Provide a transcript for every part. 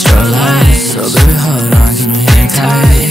strobe lights. So baby, hold on, give me hang tight,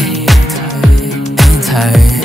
hang tight,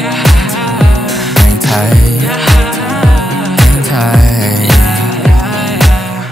hang tight, hang tight.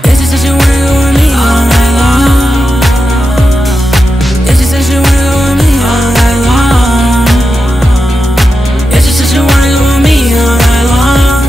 It's just that you wanna go with me all night long. It's just that you wanna go with me all night long. It's just that you wanna go with me all night long.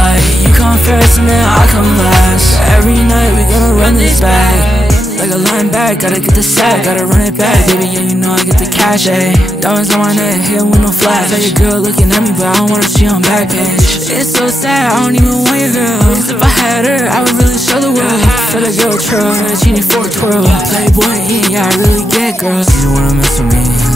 Like you come first and then I come last. Every night we gonna run this back. Like a line back, gotta get the sack, gotta run it back. Baby, yeah, you know I get the cash, ayy. Diamonds on my neck, here with no flash. Like your girl looking at me, but I don't wanna see on back page. It's so sad, I don't even want your girl. Cause if I had her, I would really show the world. For the girl twirl, genie for a twirl. Playboy, yeah, I really get girls. You wanna mess with me,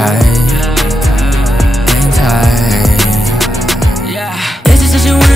tight, hang tight. It's just that you wanna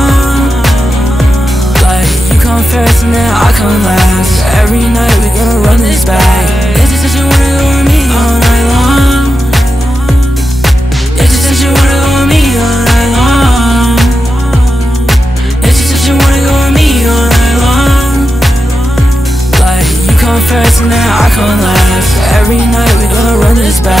You first and then I come last. Every night we gonna run this back.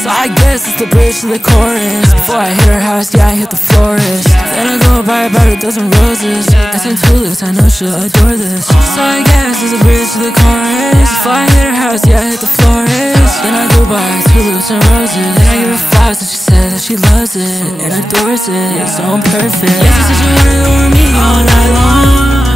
So I guess it's the bridge to the chorus. Before I hit her house, yeah I hit the florist. Then I go buy about a dozen roses. That's in tulips, I know she'll adore this. So I guess it's the bridge to the chorus. Before I hit her house, yeah I hit the florist. Then I go buy tulips and roses. Then I give her flowers and she says that she loves it and adores it. So I'm perfect. Just that you wanna go with me all night long.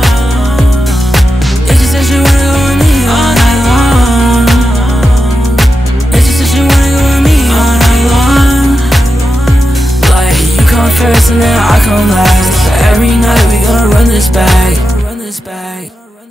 It's just that you wanna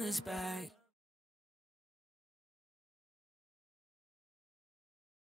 this back.